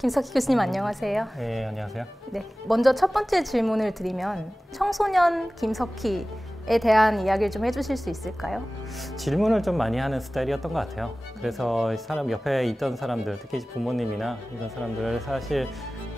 김석희 교수님 안녕하세요. 네, 안녕하세요. 네, 먼저 첫 번째 질문을 드리면 청소년 김석희 에 대한 이야기를 좀 해주실 수 있을까요? 질문을 좀 많이 하는 스타일이었던 것 같아요. 그래서 사람 옆에 있던 사람들, 특히 부모님이나 이런 사람들을 사실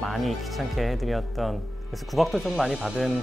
많이 귀찮게 해드렸던 그래서 구박도 좀 많이 받은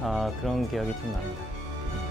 어, 그런 기억이 좀 납니다.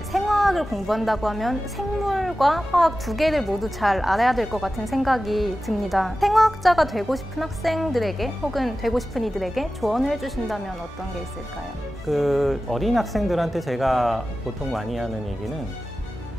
생화학을 공부한다고 하면 생물과 화학 두 개를 모두 잘 알아야 될 것 같은 생각이 듭니다. 생화학자가 되고 싶은 학생들에게 혹은 되고 싶은 이들에게 조언을 해주신다면 어떤 게 있을까요? 그 어린 학생들한테 제가 보통 많이 하는 얘기는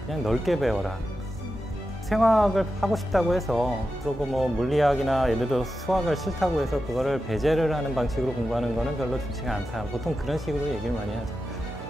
그냥 넓게 배워라. 생화학을 하고 싶다고 해서 그리고 뭐 물리학이나 예를 들어 수학을 싫다고 해서 그거를 배제를 하는 방식으로 공부하는 거는 별로 좋지가 않다. 보통 그런 식으로 얘기를 많이 하죠.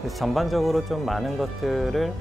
그래서 전반적으로 좀 많은 것들을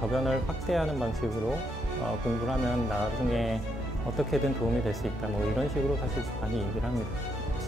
저변을 확대하는 방식으로 어, 공부를 하면 나중에 어떻게든 도움이 될 수 있다. 뭐 이런 식으로 사실 많이 얘기를 합니다.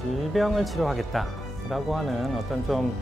질병을 치료하겠다라고 하는 어떤 좀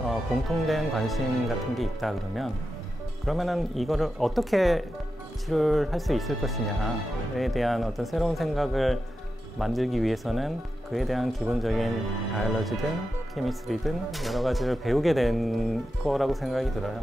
어, 공통된 관심 같은 게 있다 그러면 그러면은 이거를 어떻게 치료를 할 수 있을 것이냐에 대한 어떤 새로운 생각을 만들기 위해서는 그에 대한 기본적인 바이올로지든 케미스트리든 여러 가지를 배우게 된 거라고 생각이 들어요.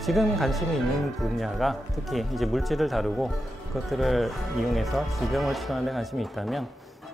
지금 관심이 있는 분야가 특히 이제 물질을 다루고 그것들을 이용해서 질병을 치료하는 데 관심이 있다면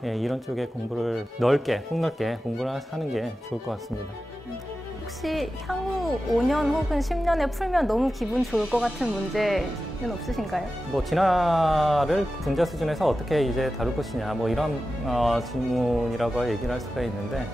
예, 이런 쪽에 공부를 넓게, 폭넓게 공부를 하는 게 좋을 것 같습니다. 혹시 향후 5년 혹은 10년에 풀면 너무 기분 좋을 것 같은 문제는 없으신가요? 뭐 진화를 분자 수준에서 어떻게 이제 다룰 것이냐 뭐 이런 어, 질문이라고 얘기를 할 수가 있는데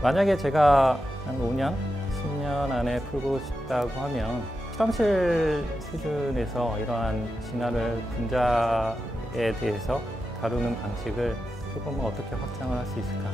만약에 제가 한 5년, 10년 안에 풀고 싶다고 하면 실험실 수준에서 이러한 진화를 분자에 대해서 다루는 방식을 조금 어떻게 확장을 할 수 있을까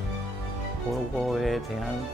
그거에 대한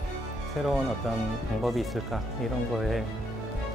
새로운 어떤 방법이 있을까 이런 거에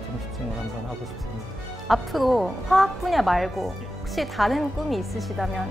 좀 집중을 한번 하고 싶습니다. 앞으로 화학 분야 말고 혹시 다른 꿈이 있으시다면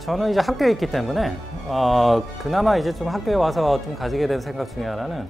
저는 이제 학교에 있기 때문에 어, 그나마 이제 좀 학교에 와서 좀 가지게 된 생각 중에 하나는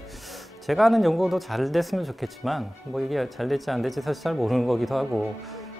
제가 하는 연구도 잘 됐으면 좋겠지만 뭐 이게 잘 될지 안 될지 사실 잘 모르는 거기도 하고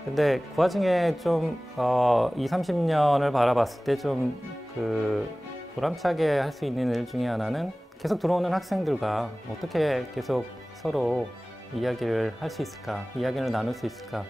근데 그 와중에 좀 어, 2, 30년을 바라봤을 때 좀 그 보람차게 할 수 있는 일 중에 하나는 계속 들어오는 학생들과 어떻게 계속 서로 이야기를 할 수 있을까, 이야기를 나눌 수 있을까.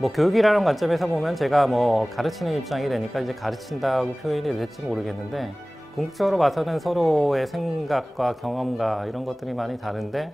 뭐 교육이라는 관점에서 보면 제가 뭐 가르치는 입장이 되니까 이제 가르친다고 표현이 될지 모르겠는데 궁극적으로 봐서는 서로의 생각과 경험과 이런 것들이 많이 다른데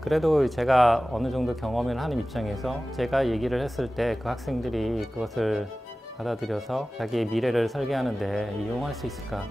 그래도 제가 어느 정도 경험을 하는 입장에서 제가 얘기를 했을 때 그 학생들이 그것을 받아들여서 자기의 미래를 설계하는데 이용할 수 있을까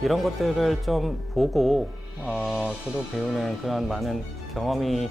이런 것들을 좀 보고 어, 저도 배우는 그런 많은 경험이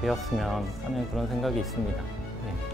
되었으면 하는 그런 생각이 있습니다. 네.